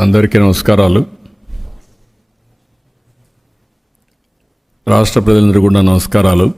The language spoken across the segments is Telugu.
అందరికీ నమస్కారాలు. రాష్ట్ర ప్రజలందరూ కూడా నమస్కారాలు.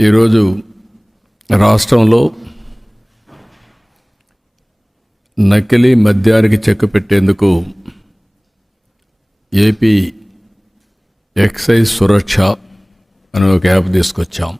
ఈరోజు రాష్ట్రంలో నకిలీ మద్యానికి చెక్ పెట్టేందుకు ఏపీ ఎక్సైజ్ సురక్ష అనే ఒక యాప్ తీసుకొచ్చాం.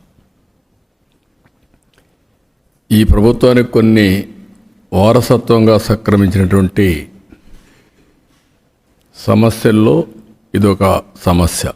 ఈ ప్రభుత్వానికి కొన్ని వారసత్వంగా సక్రమించినటువంటి సమస్యల్లో ఇదొక సమస్య.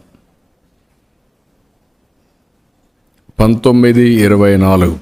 పంతొమ్మిది ఇరవై నాలుగు.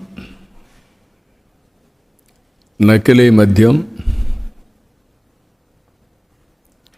నకిలీ మద్యం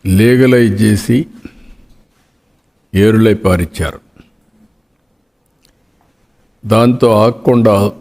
లీగలైజ్ చేసి ఏరులై పారిచ్చారు. దాంతో ఆగకుండా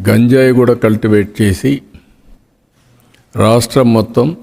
గంజాయి కూడా కల్టివేట్ చేసి రాష్ట్రం మొత్తం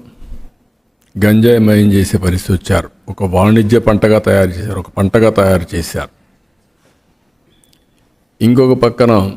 గంజాయి మయం చేసే పరిస్థితి వచ్చారు. ఒక వాణిజ్య పంటగా తయారు చేశారు. ఒక పంటగా తయారు చేశారు. ఇంకొక పక్కన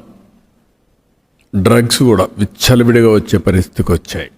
డ్రగ్స్ కూడా విచ్చలవిడిగా వచ్చే పరిస్థితికి వచ్చాయి.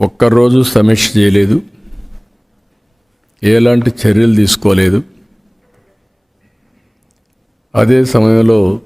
ఒక్కరోజు సమీక్ష చేయలేదు. ఎలాంటి చర్యలు తీసుకోలేదు. అదే సమయంలో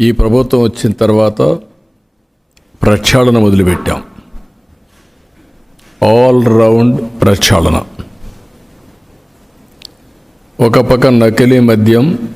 ఈ ప్రభుత్వం వచ్చిన తర్వాత ప్రక్షాళన మొదలుపెట్టాం. ఆల్ రౌండ్ ప్రక్షాళన. ఒక పక్క నకిలీ మద్యం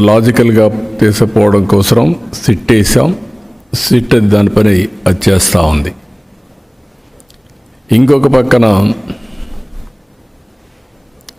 లాజికల్గా తీసుకుపోవడం కోసం సిట్ వేసాం సిట్ అది దాని పని అది చేస్తూ ఉంది. ఇంకొక పక్కన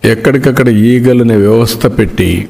ఎక్కడికక్కడ ఈగలనే వ్యవస్థ పెట్టి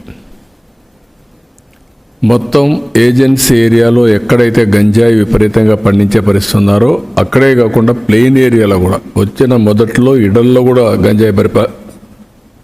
మొత్తం ఏజెన్సీ ఏరియాలో ఎక్కడైతే గంజాయి విపరీతంగా పండించే పరిస్థితి ఉన్నారో అక్కడే కాకుండా ప్లెయిన్ ఏరియాలో కూడా. వచ్చిన మొదట్లో ఇడల్లో కూడా గంజాయి పరిప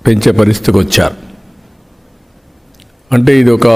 పెంచే పరిస్థితికి వచ్చారు. అంటే ఇది ఒక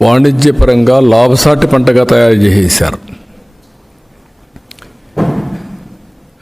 వాణిజ్యపరంగా లాభసాటి పంటగా తయారు చేసేసారు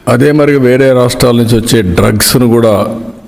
అదే మరి వేరే రాష్ట్రాల నుంచి వచ్చే డ్రగ్స్ను కూడా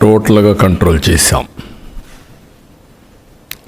టోటల్గా కంట్రోల్ చేశాం.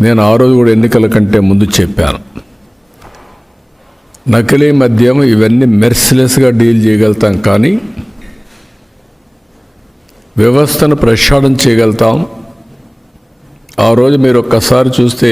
నేను ఆ రోజు కూడా ఎన్నికల కంటే ముందు చెప్పాను. నకిలీ మద్యం ఇవన్నీ మెర్సిలెస్గా డీల్ చేయగలుగుతాం కానీ వ్యవస్థను ప్రక్షాళన చేయగలుగుతాం. ఆ రోజు మీరు ఒక్కసారి చూస్తే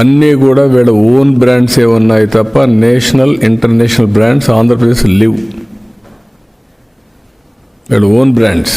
అన్నీ కూడా వీళ్ళ ఓన్ బ్రాండ్స్ ఏ ఉన్నాయి తప్ప నేషనల్ ఇంటర్నేషనల్ బ్రాండ్స్ ఆంధ్రప్రదేశ్ లివ్. వీళ్ళ ఓన్ బ్రాండ్స్.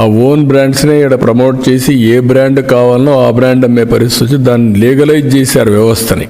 ఆ ఓన్ బ్రాండ్స్నే ఇక్కడ ప్రమోట్ చేసి ఏ బ్రాండ్ కావాలనో ఆ బ్రాండ్ అమ్మే పరిస్థితి వచ్చి దాన్ని లీగలైజ్ చేశారు వ్యవస్థని.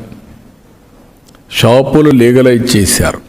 షాపులు లీగలైజ్ చేశారు.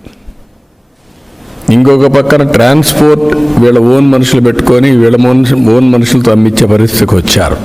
ఇంకొక పక్కన ట్రాన్స్పోర్ట్ వీళ్ళ ఓన్ మనుషులు పెట్టుకొని వీళ్ళ మనుషు ఓన్ మనుషులతో అమ్మించే పరిస్థితికి వచ్చారు.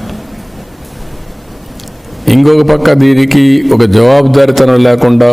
ఇంకొక పక్క దీనికి ఒక జవాబుదారితనం లేకుండా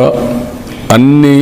అన్ని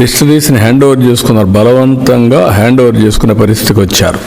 డిస్టరీస్ని హ్యాండ్ ఓవర్ చేసుకున్నారు. బలవంతంగా హ్యాండ్ ఓవర్ చేసుకునే పరిస్థితికి వచ్చారు.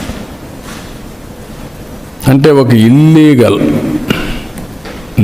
అంటే ఒక ఇల్లీగల్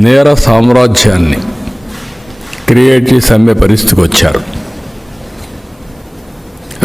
నేర సామ్రాజ్యాన్ని క్రియేట్ చేసి అమ్మే పరిస్థితికి వచ్చారు.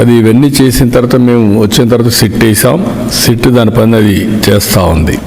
అది ఇవన్నీ చేసిన తర్వాత మేము వచ్చిన తర్వాత సిట్ వేసాం. సిట్ దాని పని అది చేస్తూ ఉంది.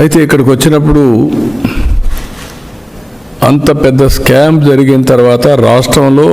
అయితే ఇక్కడికి వచ్చినప్పుడు అంత పెద్ద స్కామ్ జరిగిన తర్వాత రాష్ట్రంలో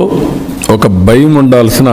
ఒక భయం ఉండాల్సిన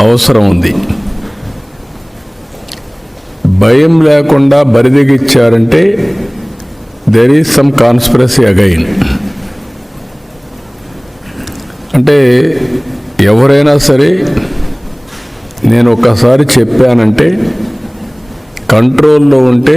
అవసరం ఉంది. భయం లేకుండా బరిదిగిచ్చారంటే there is some conspiracy again అంటే ఎవరైనా సరే నేను ఒకసారి చెప్పానంటే కంట్రోల్లో ఉంటే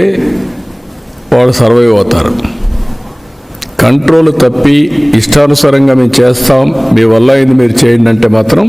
వాళ్ళు సర్వైవ్ అవుతారు. కంట్రోల్ తప్పి ఇష్టానుసారంగా మేము చేస్తాం మీ వల్ల అయింది మీరు చేయండి అంటే మాత్రం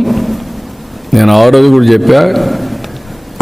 నేను ఆ రోజు కూడా చెప్పా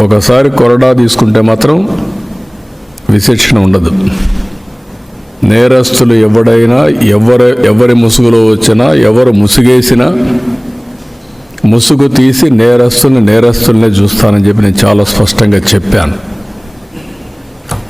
ఒకసారి కొరడా తీసుకుంటే మాత్రం విశిక్షణ ఉండదు. నేరస్తులు ఎవడైనా ఎవరు ఎవరి ముసుగులో వచ్చినా ఎవరు ముసుగేసినా ముసుగు తీసి నేరస్తుల్ని నేరస్తుల్నే చూస్తానని చెప్పి నేను చాలా స్పష్టంగా చెప్పాను.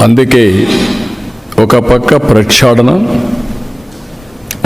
అందుకే ఒక పక్క ప్రక్షాళన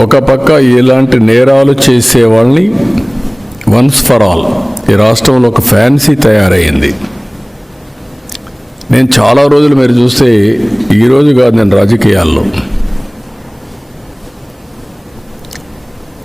ఒక పక్క ఇలాంటి నేరాలు చేసే వాళ్ళని వన్స్ ఫర్ ఆల్ ఈ రాష్ట్రంలో ఒక ఫ్యాన్సీ తయారైంది. నేను చాలా రోజులు మీరు చూస్తే ఈరోజు కాదు నేను రాజకీయాల్లో.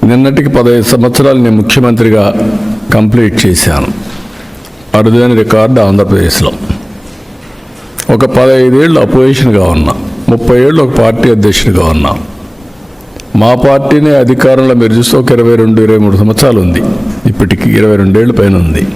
నిన్నటికి పదహైదు సంవత్సరాలు నేను ముఖ్యమంత్రిగా కంప్లీట్ చేశాను. అరుదైన రికార్డు ఆంధ్రప్రదేశ్లో. ఒక పదహైదేళ్ళు అపోజిషన్గా ఉన్నా ముప్పై ఏళ్ళు ఒక పార్టీ అధ్యక్షుడిగా ఉన్నా. మా పార్టీనే అధికారంలో మీరు చూస్తే ఒక ఇరవై రెండు ఇరవై మూడు సంవత్సరాలు ఉంది. ఇప్పటికి ఇరవై రెండేళ్ళు పైన ఉంది.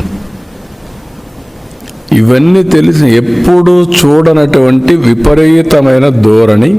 ఇవన్నీ తెలిసి ఎప్పుడూ చూడనటువంటి విపరీతమైన ధోరణి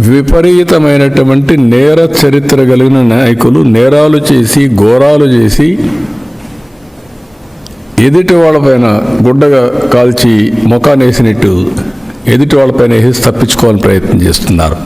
విపరీతమైనటువంటి నేర చరిత్ర కలిగిన నాయకులు నేరాలు చేసి ఘోరాలు చేసి ఎదుటి వాళ్ళపైన గుడ్డగా కాల్చి ముఖాన్ని వేసినట్టు ఎదుటి వాళ్ళపైన వేసి తప్పించుకోవాలని ప్రయత్నం చేస్తున్నారు.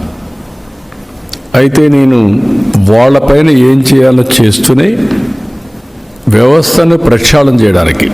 అయితే నేను వాళ్ళపైన ఏం చేయాలో చేస్తూనే వ్యవస్థను ప్రక్షాళన చేయడానికి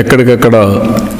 ఎక్కడికక్కడ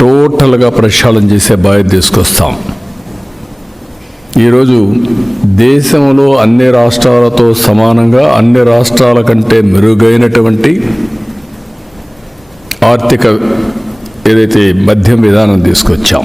టోటల్గా ప్రక్షాళన చేసే బాధ్యత తీసుకొస్తాం. ఈరోజు దేశంలో అన్ని రాష్ట్రాలతో సమానంగా అన్ని రాష్ట్రాల కంటే మెరుగైనటువంటి ఆర్థిక ఏదైతే మద్యం విధానం తీసుకొచ్చాం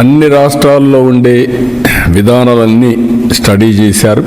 అన్ని రాష్ట్రాల్లో ఉండే విధానాలన్నీ స్టడీ చేశారు.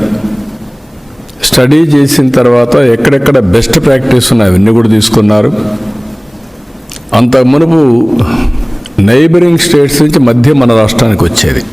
స్టడీ చేసిన తర్వాత ఎక్కడెక్కడ బెస్ట్ ప్రాక్టీస్ ఉన్నాయి అవన్నీ కూడా తీసుకున్నారు. అంత మునుపు నైబరింగ్ స్టేట్స్ నుంచి మధ్య మన రాష్ట్రానికి వచ్చేది.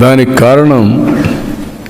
దానికి కారణం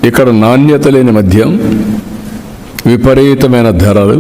ఇక్కడ నాణ్యత లేని మద్యం విపరీతమైన ధరలు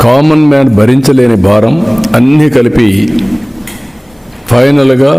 కామన్ మ్యాన్ భరించలేని భారం అన్నీ కలిపి ఫైనల్గా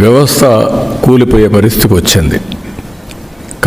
వ్యవస్థ కూలిపోయే పరిస్థితికి వచ్చింది.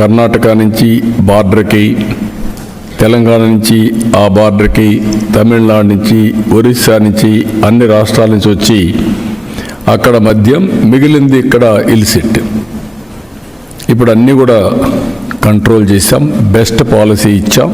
కర్ణాటక నుంచి బార్డర్కి తెలంగాణ నుంచి ఆ బార్డర్కి తమిళనాడు నుంచి ఒరిస్సా నుంచి అన్ని రాష్ట్రాల నుంచి వచ్చి అక్కడ మద్యం మిగిలింది ఇక్కడ ఇల్సిట్. ఇప్పుడు అన్నీ కూడా కంట్రోల్ చేశాం బెస్ట్ పాలసీ ఇచ్చాం.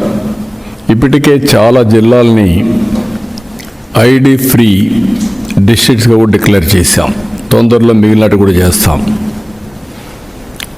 ఇప్పటికే చాలా జిల్లాల్ని ఐడి ఫ్రీ డిస్ట్రిక్ట్స్గా కూడా డిక్లేర్ చేశాం. తొందరలో మిగిలినట్టు కూడా చేస్తాం.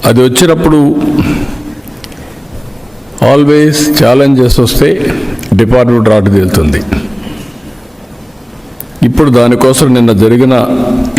అది వచ్చినప్పుడు ఆల్వేస్ ఛాలెంజెస్ వస్తే డిపార్ట్మెంట్ రాటు తేలుతుంది ఇప్పుడు దానికోసం నిన్న జరిగిన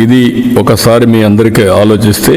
ఇది ఒకసారి మీ అందరికీ ఆలోచిస్తే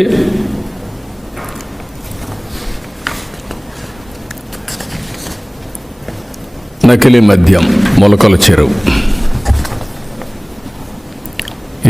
నకిలీ మద్యం మొలకల చెరువు.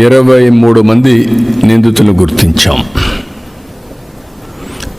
ఇరవై మూడు మంది నిందితులు గుర్తించాం.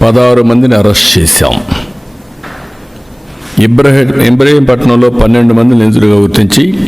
పదహారు మందిని అరెస్ట్ చేశాం. ఇబ్రహీం ఇబ్రహీంపట్నంలో పన్నెండు మంది నిందితులుగా గుర్తించి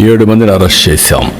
ఏడు మందిని అరెస్ట్ చేశాం.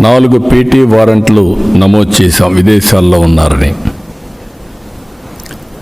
నాలుగు పీటీ వారెంట్లు నమోదు చేశాం. విదేశాల్లో ఉన్నారని.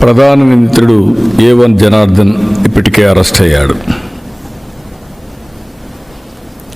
ప్రధాన నిందితుడు ఏ వన్ జనార్దన్ ఇప్పటికే అరెస్ట్ అయ్యాడు.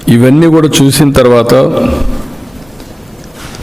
ఇవన్నీ కూడా చూసిన తర్వాత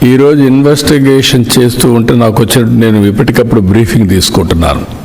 ఈరోజు ఇన్వెస్టిగేషన్ చేస్తూ ఉంటే నాకు వచ్చినట్టు నేను ఇప్పటికప్పుడు బ్రీఫింగ్ తీసుకుంటున్నాను.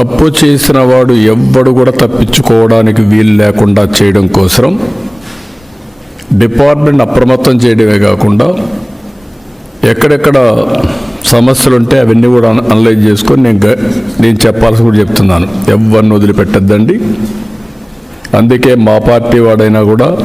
తప్పు చేసిన వాడు ఎవ్వడు కూడా తప్పించుకోవడానికి వీలు లేకుండా చేయడం కోసం డిపార్ట్మెంట్ అప్రమత్తం చేయడమే కాకుండా ఎక్కడెక్కడ సమస్యలు ఉంటే అవన్నీ కూడా అనలైజ్ చేసుకొని నేను గ- నేను చెప్పాల్సి కూడా చెప్తున్నాను. ఎవరిని వదిలిపెట్టద్దండి. అందుకే మా పార్టీ వాడైనా కూడా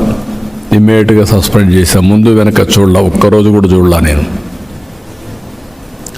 ఇమ్మీడియట్గా సస్పెండ్ చేశాను ముందు వెనక చూడలా ఒక్కరోజు కూడా చూడలా నేను.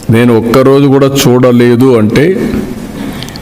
నేను ఒక్కరోజు కూడా చూడలేదు అంటే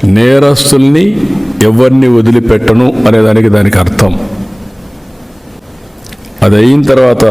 నేరస్తుల్ని ఎవరిని వదిలిపెట్టను అనే దానికి దానికి అర్థం. అది అయిన తర్వాత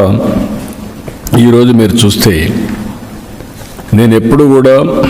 ఈరోజు మీరు చూస్తే నేను ఎప్పుడు కూడా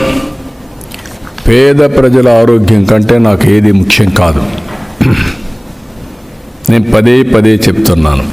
పేద ప్రజల ఆరోగ్యం కంటే నాకు ఏది ముఖ్యం కాదు. నేను పదే పదే చెప్తున్నాను.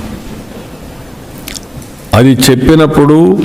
అది చెప్పినప్పుడు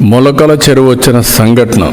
మొలకల చెరువు వచ్చిన సంఘటన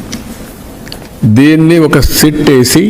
దీన్ని ఒక సిట్ వేసి